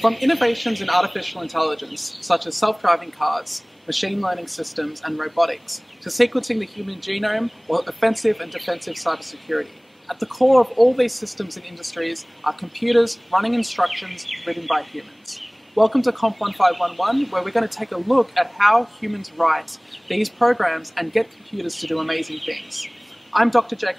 From innovations in artificial intelligence, such as self-driving cars, machine learning systems, and robotics, to sequencing the human genome or offensive and defensive cybersecurity. At the core of all these systems and industries are computers running instructions written by humans. Welcome to Comp 1511, where we're going to take a look at how humans write these programs and get computers to do amazing things. I'm Dr. Jake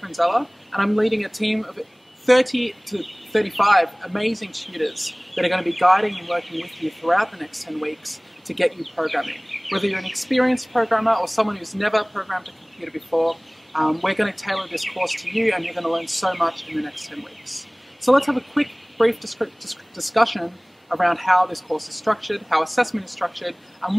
Renzella, and I'm leading a team of 30 to 35 amazing tutors that are going to be guiding and working with you throughout the next 10 weeks to get you programming. Whether you're an experienced programmer or someone who's never programmed a computer before, um, we're going to tailor this course to you and you're going to learn so much in the next 10 weeks. So let's have a quick, brief discussion around how this course is structured, how assessment is structured, and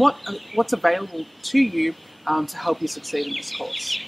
what, uh, what's available to you um, to help you succeed in this course.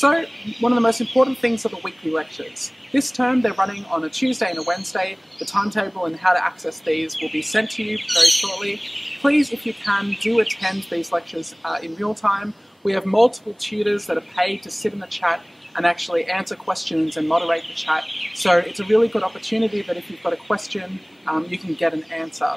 So, one of the most important things are the weekly lectures. This term they're running on a Tuesday and a Wednesday. The timetable and how to access these will be sent to you very shortly. Please, if you can, do attend these lectures uh, in real time. We have multiple tutors that are paid to sit in the chat and actually answer questions and moderate the chat. So it's a really good opportunity that if you've got a question, um, you can get an answer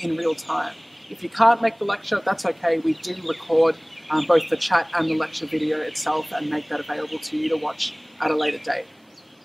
in real time. If you can't make the lecture, that's okay. We do record um, both the chat and the lecture video itself and make that available to you to watch at a later date.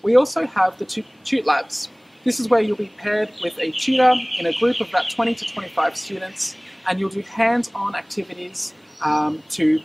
We also have the Tute Labs. This is where you'll be paired with a tutor in a group of about 20 to 25 students and you'll do hands-on activities um, to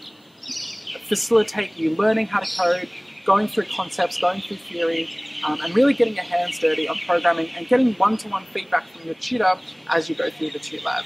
facilitate you learning how to code, going through concepts, going through theory, um, and really getting your hands dirty on programming and getting one-to-one -one feedback from your tutor as you go through the Tute Lab.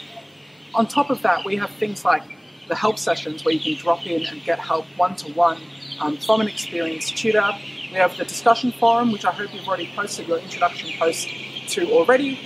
On top of that, we have things like the help sessions where you can drop in and get help one-to-one um, from an experienced tutor. We have the discussion forum, which I hope you've already posted your introduction post to already.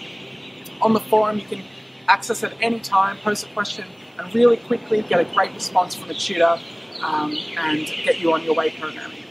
On the forum, you can access at any time, post a question, and really quickly get a great response from a tutor um, and get you on your way programming.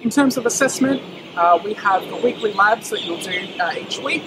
In terms of assessment, uh, we have the weekly labs that you'll do uh, each week.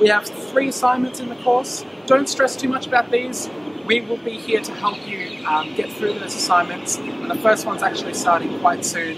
We have three assignments in the course. Don't stress too much about these we will be here to help you um, get through those assignments. And the first one's actually starting quite soon.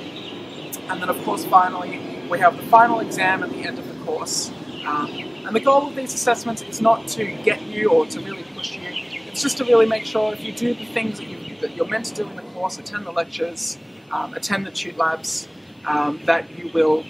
And then, of course, finally, we have the final exam at the end of the course. Um, and the goal of these assessments is not to get you or to really push you. It's just to really make sure if you do the things that, you, that you're meant to do in the course, attend the lectures, um, attend the tute labs, um, that you will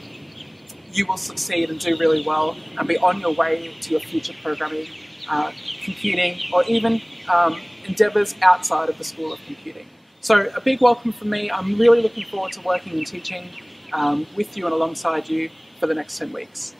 you will succeed and do really well and be on your way to your future programming uh, computing, or even um, endeavours outside of the School of Computing. So a big welcome from me. I'm really looking forward to working and teaching um, with you and alongside you for the next 10 weeks.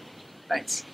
Thanks.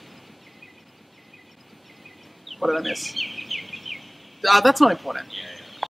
What did I miss? Uh, that's not important.